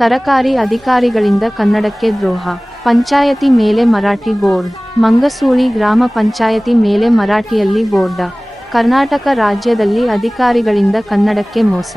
ಸರಕಾರಿ ಅಧಿಕಾರಿಗಳಿಂದ ಕನ್ನಡಕ್ಕೆ ದ್ರೋಹ. ಪಂಚಾಯತಿ ಮೇಲೆ ಮರಾಠಿ ಬೋರ್ಡ್. ಮಂಗಸೂಳಿ ಗ್ರಾಮ ಪಂಚಾಯತಿ ಮೇಲೆ ಮರಾಠಿಯಲ್ಲಿ ಬೋರ್ಡ. ಕರ್ನಾಟಕ ರಾಜ್ಯದಲ್ಲಿ ಅಧಿಕಾರಿಗಳಿಂದ ಕನ್ನಡಕ್ಕೆ ಮೋಸ.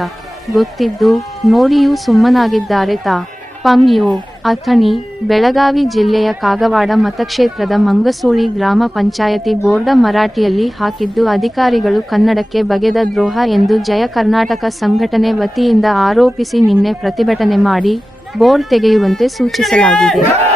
ಗೊತ್ತಿದ್ದು, ನೋಡಿಯೂ ಸುಮ್ಮನಾಗಿದ್ದಾರೆ ತಾ. ಪಂಯೋ ಅಥಣಿ, ಬೆಳಗಾವಿ ಜಿಲ್ಲೆಯ ಕಾಗವಾಡ ಮತಕ್ಷೇತ್ರದ ಮಂಗಸೂಳಿ ಗ್ರಾಮ ಪಂಚಾಯತಿ ಬೋರ್ಡ ಮರಾಠಿಯಲ್ಲಿ ಹಾಕಿದ್ದು, ಅಧಿಕಾರಿಗಳು ಕನ್ನಡಕ್ಕೆ ಬಗೆದ ದ್ರೋಹ ಎಂದು ಜಯ ಕರ್ನಾಟಕ ಸಂಘಟನೆ ವತಿಯಿಂದ ಆರೋಪಿಸಿ ನಿನ್ನೆ ಪ್ರತಿಭಟನೆ ಮಾಡಿ ಬೋರ್ಡ್ ತೆಗೆಯುವಂತೆ ಸೂಚಿಸಲಾಗಿದೆ.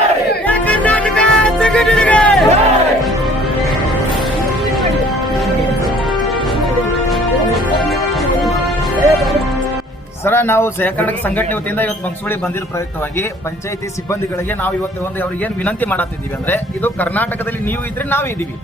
ಸರ, ನಾವು ಸಹಕರಣ ಸಂಘಟನೆ ವತಿಯಿಂದ ಇವತ್ತು ಮಂಗಸೂಳಿ ಬಂದಿರೋ ಪ್ರಯುಕ್ತವಾಗಿ ಪಂಚಾಯತಿ ಸಿಬ್ಬಂದಿಗಳಿಗೆ ನಾವು ಇವತ್ತು ಒಂದು ಅವ್ರಿಗೆ ಏನು ವಿನಂತಿ ಮಾಡತ್ತಿದ್ದೀವಿ ಅಂದ್ರೆ, ಇದು ಕರ್ನಾಟಕದಲ್ಲಿ ನೀವು ಇದ್ರೆ ನಾವು ಇದೀವಿ.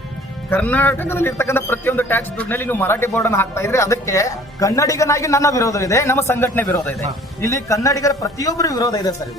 ಕರ್ನಾಟಕದಲ್ಲಿ ಇರ್ತಕ್ಕಂಥ ಪ್ರತಿಯೊಂದು ಟ್ಯಾಕ್ಸ್ ದುಡ್ಡಿನಲ್ಲಿ ನೀವು ಮರಾಠಿ ಬೋರ್ಡ್ ಅನ್ನು ಹಾಕ್ತಾ ಇದ್ರೆ ಅದಕ್ಕೆ ಕನ್ನಡಿಗನಾಗಿ ನನ್ನ ವಿರೋಧ ಇದೆ, ನಮ್ಮ ಸಂಘಟನೆ ವಿರೋಧ ಇದೆ. ಇಲ್ಲಿ ಕನ್ನಡಿಗರ ಪ್ರತಿಯೊಬ್ಬರು ವಿರೋಧ ಇದೆ ಸರ್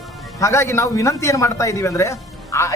ಹಾಗಾಗಿ ನಾವು ವಿನಂತಿ ಏನ್ ಮಾಡ್ತಾ ಇದೀವಿ ಅಂದ್ರೆ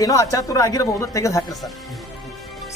ಏನೋ ಅಚಾತುರ ಆಗಿರಬಹುದು ತೆಗೆದು ಹಾಕಿರಿ ಸರ್.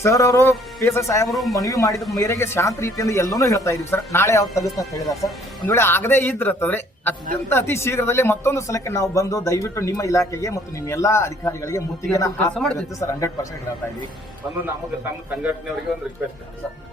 ಸರ್ ಅವರು ಪಿ ಎಸ್ ಸಾಹೇಬರು ಮನವಿ ಮಾಡಿದ ಮೇರೆಗೆ ಶಾಂತ ರೀತಿಯಿಂದ ಎಲ್ಲನೂ ಹೇಳ್ತಾ ಇದೀವಿ ಸರ್ ನಾಳೆ ಅವ್ರು ತೆಗೆಸ್ತಾ ಹೇಳಿದಾರೆ ಸರ್ ಒಂದ್ ವೇಳೆ ಆಗದೇ ಇದ್ರತ್ತಂದ್ರೆ ಅತ್ಯಂತ ಅತಿ ಶೀಘ್ರದಲ್ಲಿ ಮತ್ತೊಂದು ಸಲಕ್ಕೆ ನಾವು ಬಂದು ದಯವಿಟ್ಟು ನಿಮ್ಮ ಇಲಾಖೆಗೆ ಮತ್ತು ನಿಮ್ಮ ಎಲ್ಲಾ ಅಧಿಕಾರಿಗಳಿಗೆ ಮುತ್ತಿಗೆ ಕೆಲಸ ಸರ್ ಹಂಡ್ರೆಡ್ ಪರ್ಸೆಂಟ್ ಹೇಳ್ತಾ ಇದ್ವಿ ಒಂದು ನಮಗೆ ತಮ್ಮ ಸಂಘಟನೆಯವರಿಗೆ ಒಂದು ರಿಕ್ವೆಸ್ಟ್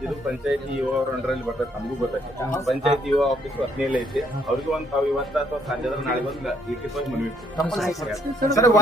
ಇದು ಪಂಚಾಯತಿ ಯುವ ಅವರು ಅಂಡರಲ್ಲಿ ಬರ್ತದೆ ತಮಗೂ ಗೊತ್ತೈತೆ ಪಂಚಾಯತಿ ಯುವ ಆಫೀಸ್ ಹತ್ನೆಯಲ್ಲೇ ಐತಿ. ಅವ್ರಿಗೆ ಒಂದು ತಾವು ಇವತ್ತ ಅಥವಾ ಸಂಜೆ ನಾಳೆ ಒಂದು ಲಿಖಿತವಾಗಿ ಮನವಿ sir. Sir, sir,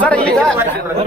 sir,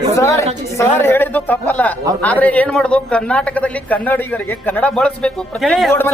sir sir ಹೇಳಿದ್ದು ತಪ್ಪಲ್ಲ. ಆದ್ರೆ ಏನ್ ಮಾಡುದು? ಕರ್ನಾಟಕದಲ್ಲಿ ಕನ್ನಡಿಗರಿಗೆ ಕನ್ನಡ ಬಳಸಬೇಕು. ಪ್ರತಿ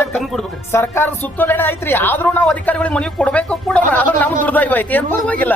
ಮೇಲೆ ತಂದು ಕೊಡ್ಬೇಕು. ಸರ್ಕಾರದ ಸುತ್ತೋಲೆನೇ ಐತ್ರಿ. ಆದ್ರೂ ನಾವು ಅಧಿಕಾರಿಗಳಿಗೆ ಮನವಿ ಕೊಡಬೇಕು ಕೂಡ. ಅದು ನಮ್ ದುರ್ದೈವ ಐತಿ. ಏನ್ ಪರವಾಗಿಲ್ಲ.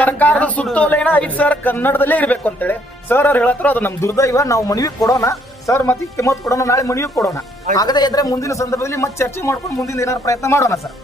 ಸರ್ಕಾರದ ಸುತ್ತೋಲೆನ ಐತಿ ಸರ್. ಕನ್ನಡದಲ್ಲೇ ಇರ್ಬೇಕು ಅಂತೇಳಿ. ಸರ್ ಅವ್ರು ಹೇಳತ್ರ, ಅದು ನಮ್ ದುರ್ದೈವ. ನಾವು ಮನವಿ ಕೊಡೋಣ. ಸರ್ ಮತ್ತೆ ಕಿಮ್ಮತ್ ಕೊಡೋಣ. ನಾಳೆ ಮನವಿ ಕೊಡೋಣ. ಆಗದೆ ಇದ್ರೆ ಮುಂದಿನ ಸಂದರ್ಭದಲ್ಲಿ ಮತ್ತೆ ಚರ್ಚೆ ಮಾಡ್ಕೊಂಡು ಮುಂದಿನ ಏನಾದ್ರು ಪ್ರಯತ್ನ ಮಾಡೋಣ ಸರ್.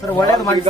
ಸರ್, ಒಳ್ಳೇದು ಮಾಡಿ